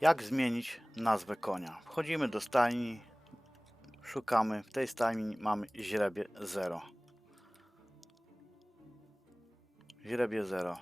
Jak zmienić nazwę konia? Wchodzimy do stajni, szukamy. W tej stajni mamy źrebie 0. Źrebie 0,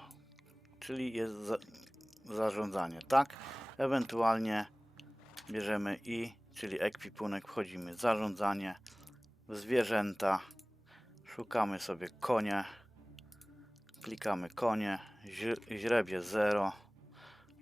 czyli jest za, zarządzanie, tak? Ewentualnie bierzemy i, czyli ekwipunek, wchodzimy zarządzanie, zwierzęta, szukamy sobie konie, klikamy konie, źrebie 0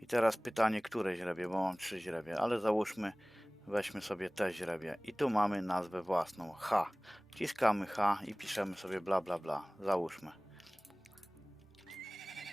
i teraz pytanie, które źrebie, bo mam trzy źrebie, ale załóżmy, weźmy sobie te źrebie i tu mamy nazwę własną, H. Wciskamy H i piszemy sobie bla bla bla, załóżmy.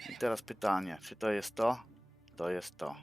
I teraz pytanie, czy to jest to? To jest to.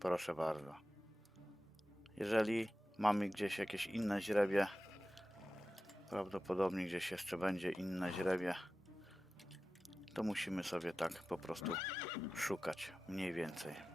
Proszę bardzo. Jeżeli mamy gdzieś jakieś inne źrebie, prawdopodobnie gdzieś jeszcze będzie inne źrebie, to musimy sobie tak po prostu szukać mniej więcej.